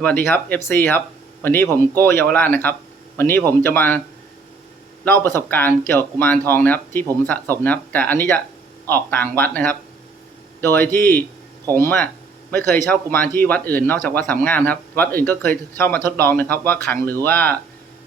สวัสดีครับ FC ครับ วันนี้ผมโก้เยาวราชนะครับ วันนี้ผมจะมาเล่าประสบการณ์เกี่ยวกับกุมารทองนะครับ ที่ผมสะสมนะครับ แต่อันนี้จะออกต่างวัดนะครับ โดยที่ผมอะไม่เคยเช่ากุมารที่วัดอื่น นอกจากวัดสามงามครับ วัดอื่นก็เคยเช่ามาทดลองนะครับ ว่าขังหรือว่า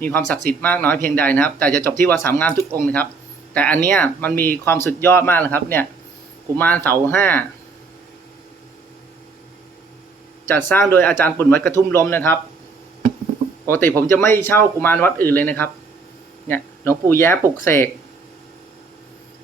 มีความศักดิ์สิทธิ์มากน้อยเพียงใดนะครับ แต่จะจบที่วัดสามงามทุกองค์นะครับ แต่อันเนี้ยมันมีความสุดยอดมากเลยครับ เนี่ยกุมารเสาห้า จัดสร้างโดยอาจารย์ปุ่นวัดกระทุ่มล้มนะครับ ปกติผมจะไม่เช่ากุมารวัดอื่นเลยนะครับ เนี่ยหลวงปู่แย้ปลุกเสก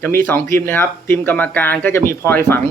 จะมีสองพิมพ์นะครับ พิมพ์กรรมการก็จะมีพลอยฝัง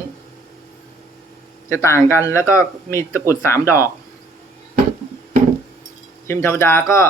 จะต่างกันแล้วก็มีตะกุดสามดอก พิมพ์ธรรมดาก็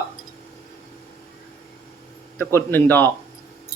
ตะกุดหนึ่งดอก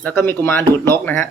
แล้วก็มีกุมารดูดลกนะฮะ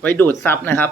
ไว้ดูดซับนะครับ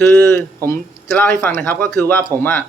คือผมจะเล่าให้ฟังนะครับ ก็คือว่าผมอะ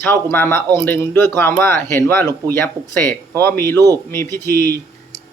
เช่ากุมารมาองค์หนึ่งด้วยความว่าเห็นว่าหลวงปู่แย้มปลุกเสกเพราะว่ามีรูปมีพิธี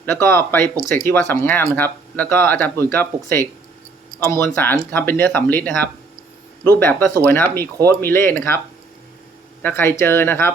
แล้วก็ไปปลุกเสกที่วัดสำงามนะครับ แล้วก็อาจารย์ปุ่นก็ปลุกเสกเอามวลสารทำเป็นเนื้อสำลิดนะครับ รูปแบบก็สวยนะครับ มีโค้ดมีเลขนะครับ ถ้าใครเจอนะครับ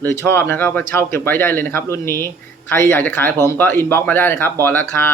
หรือชอบนะครับก็เช่าเก็บไว้ได้เลยนะครับ รุ่นนี้ใครอยากจะขายผมก็อินบ็อกมาได้นะครับ บอกราคา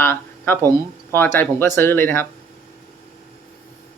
ถ้าผมพอใจผมก็ซื้อเลยนะครับ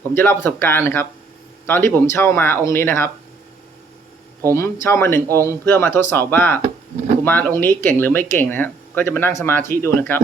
ผมจะเล่าประสบการณ์นะครับ ตอนที่ผมเช่ามาองค์นี้นะครับ ผมเช่ามาหนึ่งองค์ เพื่อมาทดสอบว่ากุมารองค์นี้เก่งหรือไม่เก่งนะฮะก็จะมานั่งสมาธิดูนะครับ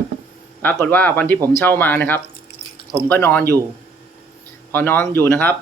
ปรากฏว่าวันที่ผมเช่ามานะครับ ผมก็นอนอยู่ พอนอนอยู่นะครับ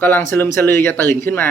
กำลังสลึมสลือจะตื่นขึ้นมา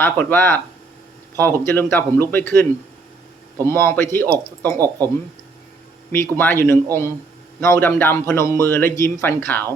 ปรากฏว่า พอผมจะลืมตาผมลุกไม่ขึ้น ผมมองไปที่อกตรงอกผม มีกุมารอยู่หนึ่งองค์ เงาดำๆพนมมือและยิ้มฟันขาว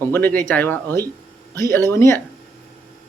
ผมก็นึกในใจว่าเอ้ย เฮ้ย อะไรวะเนี่ย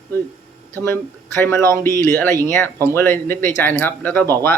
เฮ้ยทำไมใครมาลองดีหรืออะไรอย่างเงี้ย ผมก็เลยนึกในใจนะครับ แล้วก็บอกว่า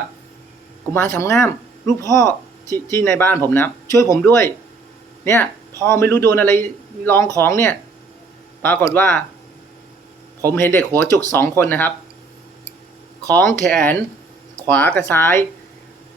กุมารสามงามลูกพ่อที่ที่ในบ้านผมนะช่วยผมด้วย เนี่ยพ่อไม่รู้โดนอะไรลองของเนี่ย ปรากฏว่า ผมเห็นเด็กหัวจุกสองคนนะครับคล้องแขน ขวากับซ้าย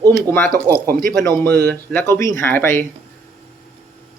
อุ้มกุมารตรงอกผมที่พนมมือ แล้วก็วิ่งหายไป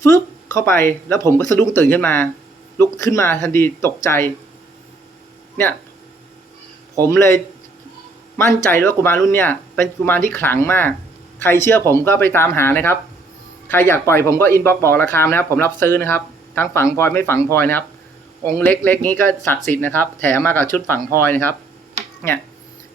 ฟึบ เข้าไป แล้วผมก็สะดุ้งตื่นขึ้นมา ลุกขึ้นมาทันทีตกใจ เนี่ย ผมเลยมั่นใจเลยว่ากุมารรุ่นเนี่ย เป็นกุมารที่ขลังมาก ใครเชื่อผมก็ไปตามหานะครับ ใครอยากปล่อยผมก็อินบ็อกบอกราคานะครับ ผมรับซื้อนะครับ ทั้งฝังพลอยไม่ฝังพลอยนะครับ องค์เล็กๆนี้ก็ศักดิ์สิทธิ์นะครับ แถมมากับชุดฝังพลอยนะครับ เนี่ย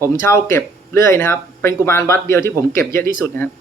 ผมเช่าเก็บเรื่อยนะครับ เป็นกุมารวัดเดียวที่ผมเก็บเยอะที่สุดนะครับ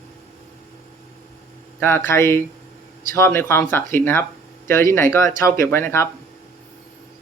ถ้าใคร ชอบในความศักดิ์สิทธิ์นะครับ เจอที่ไหนก็เช่าเก็บไว้นะครับ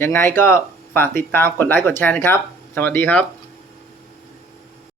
ยังไงก็ฝากติดตามกดไลค์กดแชร์นะครับ สวัสดีครับ